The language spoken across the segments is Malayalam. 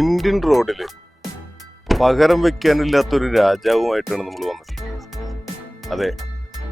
ഇന്ത്യൻ റോഡിൽ പകരം വെക്കാനില്ലാത്തൊരു രാജാവുമായിട്ടാണ് നമ്മൾ വന്നത്. അതെ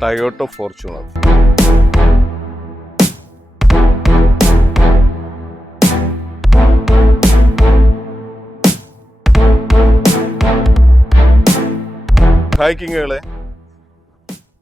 ടയോട്ട ഫോർച്യൂണർ. ഹൈക്കിങ്ങുകളെ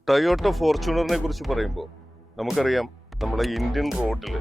ടൊയോട്ടോ ഫോർച്യൂണറിനെ കുറിച്ച് പറയുമ്പോൾ നമുക്കറിയാം നമ്മുടെ ഇന്ത്യൻ റോഡിൽ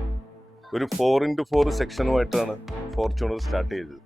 ഒരു ഫോർ ഇന്റു ഫോർ സെക്ഷനുമായിട്ടാണ് ഫോർച്യൂണർ സ്റ്റാർട്ട് ചെയ്തത്.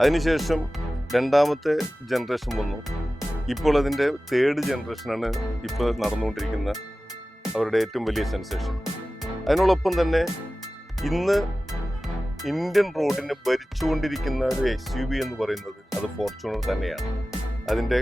അതിനുശേഷം രണ്ടാമത്തെ ജനറേഷൻ വന്നു. ഇപ്പോൾ അതിന്റെ തേർഡ് ജനറേഷനാണ് ഇപ്പോൾ നടന്നുകൊണ്ടിരിക്കുന്ന അവരുടെ ഏറ്റവും വലിയ സെൻസേഷൻ അതിനോടൊപ്പം തന്നെ ഇന്ന് ഇന്ത്യൻ റോഡിനെ ഭരിച്ചുകൊണ്ടിരിക്കുന്ന ഒരു എസ് യു ബി എന്ന് പറയുന്നത് അത് ഫോർച്യൂണർ തന്നെയാണ്. അതിന്റെ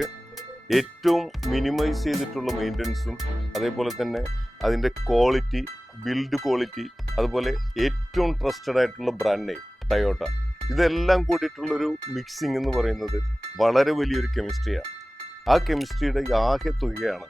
ഏറ്റവും മിനിമൈസ് ചെയ്തിട്ടുള്ള മെയിന്റനൻസും അതേപോലെ തന്നെ അതിന്റെ ക്വാളിറ്റി ബിൽഡ് ക്വാളിറ്റി അതുപോലെ ഏറ്റവും ട്രസ്റ്റഡ് ആയിട്ടുള്ള ബ്രാൻഡ് നെയിം ടയോട്ട ഇതെല്ലാം കൂടിയിട്ടുള്ളൊരു മിക്സിംഗ് എന്ന് പറയുന്നത് വളരെ വലിയൊരു കെമിസ്ട്രിയാണ് ആ. കെമിസ്ട്രിയുടെ ആകെ തുകയാണ്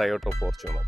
ടയോട്ടോ ഫോർച്യൂണർ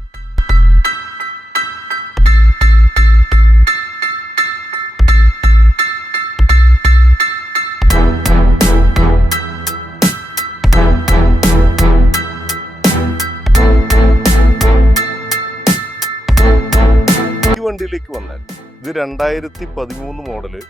ിലേക്ക് വന്നാൽ ഇത് രണ്ടായിരത്തി പതിമൂന്ന് മോഡൽ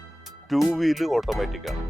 ടു വീൽ ഓട്ടോമാറ്റിക് ആണ്.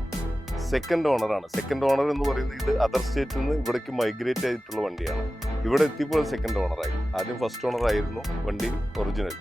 സെക്കൻഡ് ഓണറാണ് സെക്കൻഡ് ഓണർ എന്ന് പറയുന്നത് ഇത് അതർ സ്റ്റേറ്റിൽ നിന്ന് ഇവിടേക്ക് മൈഗ്രേറ്റ് ആയിട്ടുള്ള വണ്ടിയാണ്. ഇവിടെ എത്തിയപ്പോൾ സെക്കൻഡ് ഓണറായി ആദ്യം ഫസ്റ്റ് ഓണർ ആയിരുന്നു വണ്ടി ഒറിജിനൽ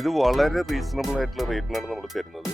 ഇത് വളരെ റീസണബിൾ ആയിട്ടുള്ള റേറ്റിനാണ് നമ്മൾ തരുന്നത്.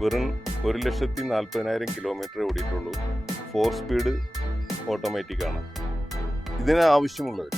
വെറും ഒരു ലക്ഷത്തി നാൽപ്പതിനായിരം കിലോമീറ്റർ ഓടിയിട്ടുള്ളൂ. ഫോർ സ്പീഡ് ഓട്ടോമാറ്റിക് ആണ്. ഇതിന് ആവശ്യമുള്ളവർ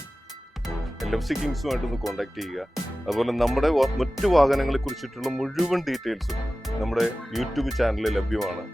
എൽ എഫ് സി കിങ്സുമായിട്ടൊന്ന് കോൺടാക്ട് ചെയ്യുക. അതുപോലെ നമ്മുടെ മറ്റു വാഹനങ്ങളെ കുറിച്ചിട്ടുള്ള മുഴുവൻ ഡീറ്റെയിൽസും നമ്മുടെ യൂട്യൂബ് ചാനലിൽ ലഭ്യമാണ്.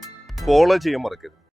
ഫോളോ ചെയ്യാൻ മറക്കരുത്.